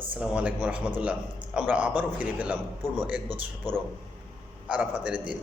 আসসালামু আলাইকুম রহমতুল্লাহ। আমরা আবারও ফিরে পেলাম পূর্ণ এক বছর পরও আরাফাতের দিন।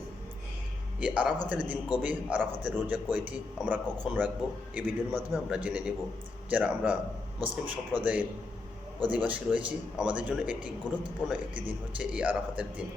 এই আরাফাতের দিন কবে, আরাফাতের রোজা কয়টি, আমরা কখন রাখব, এই ভিডিওর মাধ্যমে আমরা জেনে নেব। যারা আমরা মুসলিম সম্প্রদায়ের অধিবাসী রয়েছি, আমাদের জন্য একটি গুরুত্বপূর্ণ একটি দিন হচ্ছে এই আরাফাতের দিন,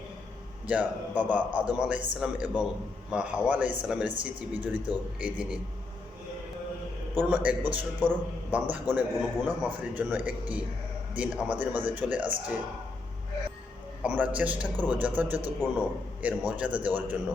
যা বাবা আদম আলাইসাল্লাম এবং মা হাওয়া আলাইসাল্লামের স্মৃতি বিজড়িত এই দিনে। পূর্ণ এক বছর পর বান্দাহগণের গুণগুণা মাফের জন্য একটি দিন আমাদের মাঝে চলে আসছে। আমরা চেষ্টা করব যথাযথপূর্ণ এর মর্যাদা দেওয়ার জন্য।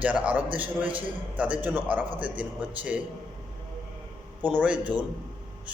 যারা আরব দেশে রয়েছে, তাদের জন্য আরাফাতের দিন হচ্ছে পনেরোই জুন,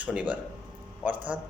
শনিবার। অর্থাৎ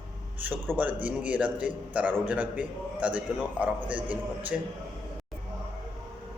শুক্রবার দিন গিয়ে রাত্রে তারা রোজা রাখবে। তাদের জন্য আরাফাতের দিন হচ্ছে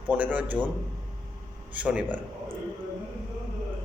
পনেরো জুন, শনিবার।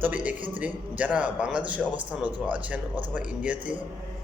তবে এক্ষেত্রে যারা বাংলাদেশে অবস্থানরত আছেন অথবা ইন্ডিয়াতে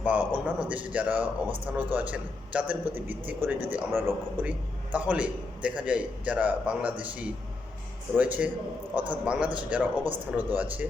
বা অন্যান্য দেশে যারা অবস্থানরত আছেন, যাদের প্রতি ভিত্তি করে যদি আমরা লক্ষ্য করি, তাহলে দেখা যায় যারা বাংলাদেশি রয়েছে, অর্থাৎ বাংলাদেশে যারা অবস্থানরত আছে,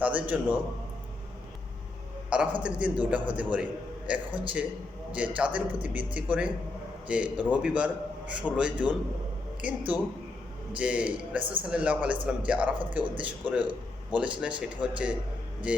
তাদের জন্য আরাফাতের দিন দুটা হতে পারে। এক হচ্ছে যে চাঁদের প্রতি ভিত্তি করে যে রবিবার ষোলোই জুন, কিন্তু যে রাসুল সাল্লাহ আলাইসাল্লাম যে আরাফাতকে উদ্দেশ্য করে বলেছিলেন, সেটি হচ্ছে যে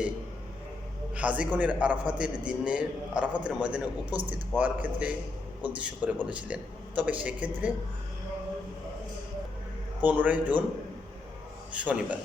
হাজিগণের আরাফাতের দিনের আরাফাতের ময়দানে উপস্থিত হওয়ার ক্ষেত্রে উদ্দেশ্য করে বলেছিলেন। তবে সেক্ষেত্রে পনেরোই জুন শনিবার।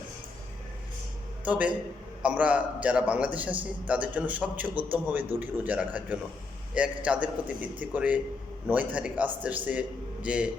তবে আমরা যারা বাংলাদেশে আছি, তাদের জন্য সবচেয়ে উত্তম হবে দুটি রোজা রাখার জন্য। এক, চাঁদের প্রতি ভিত্তি করে নয় তারিখ আসতে আসছে যে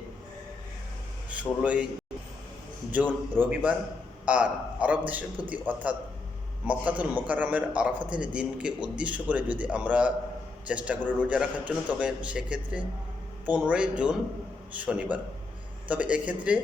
ষোলোই জুন রবিবার। আর আরব দেশের প্রতি অর্থাৎ মক্কাতুল মোকাররমের আরাফাতের দিনকে উদ্দেশ্য করে যদি আমরা চেষ্টা করি রোজা রাখার জন্য, তবে সেক্ষেত্রে পনেরোই জুন শনিবার। তবে এক্ষেত্রে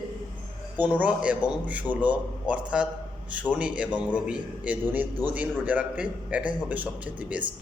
পনেরো এবং ষোলো, অর্থাৎ শনি এবং রবি এই দুই দুদিন রোজা রাখলে এটাই হবে সবচেয়ে বেস্ট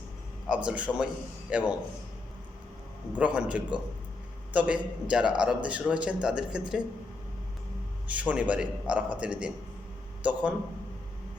আফজল সময় এবং গ্রহণযোগ্য। তবে যারা আরব দেশে রয়েছেন, তাদের ক্ষেত্রে শনিবারে আরাফাতের দিন। তখন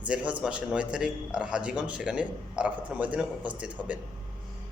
জেলহজ মাসের নয় তারিখ আর হাজিগণ সেখানে আরাফাতের ময়দানে উপস্থিত হবেন।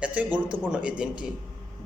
এতই গুরুত্বপূর্ণ এই দিনটি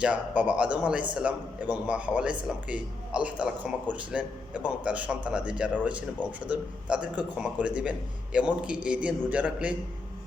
যা বাবা আদম আলাইসাল্লাম এবং মা হাওয়া আলাইসাল্লামকে আল্লাহ তালা ক্ষমা করেছিলেন এবং তার সন্তানাদি যারা রয়েছেন বংশধর তাদেরকে ক্ষমা করে দিবেন। এমনকি এই দিন রোজা রাখলে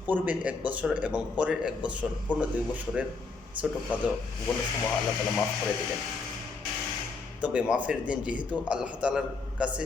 পূর্বের এক বছর এবং পরের এক বছর, পূর্ণ দুই বছরের ছোটোখাটো গুণসমূহ আল্লাহ তালা মাফ করে দিলেন তবে মাফের দিন যেহেতু আল্লাহ তালার কাছে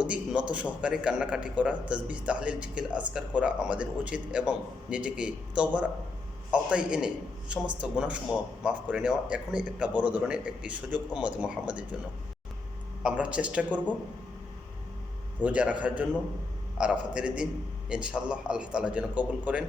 অধিক নত সহকারে কান্নাকাটি করা তসবিহ তাহলিল, জিকির, আজকার করা আমাদের উচিত এবং নিজেকে তবার আওতায় এনে সমস্ত গুণাসমূহ মাফ করে নেওয়া এখনই একটা বড় ধরনের একটি সুযোগ উম্মত মোহাম্মদের জন্য। আমরা চেষ্টা করব রোজা রাখার জন্য, আরাফাতের দিন ইনশাল্লাহ আল্লাহ তালা যেন কবুল করেন।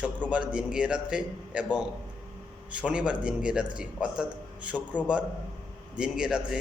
শুক্রবার দিন গিয়ে রাত্রে এবং শনিবার দিন গিয়ে রাত্রি, অর্থাৎ শুক্রবার দিন গিয়ে রাত্রে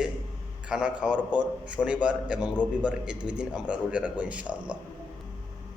খানা খাওয়ার পর শনিবার এবং রবিবার এই দুই দিন আমরা রোজা রাখব ইনশাআল্লাহ।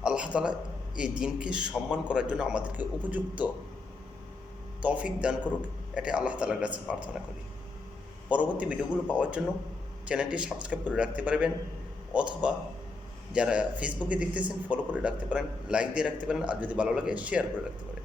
আল্লাহ তালা এই দিনকে সম্মান করার জন্য আমাদেরকে উপযুক্ত তৌফিক দান করুক এটা আল্লাহ তালার কাছে প্রার্থনা করি। পরবর্তী ভিডিওগুলো পাওয়ার জন্য চ্যানেলটি সাবস্ক্রাইব করে রাখতে পারবেন, অথবা যারা ফেসবুকে দেখতেছেন ফলো করে রাখতে পারেন লাইক দিয়ে রাখতে পারেন, আর যদি ভালো লাগে শেয়ার করে রাখতে পারেন।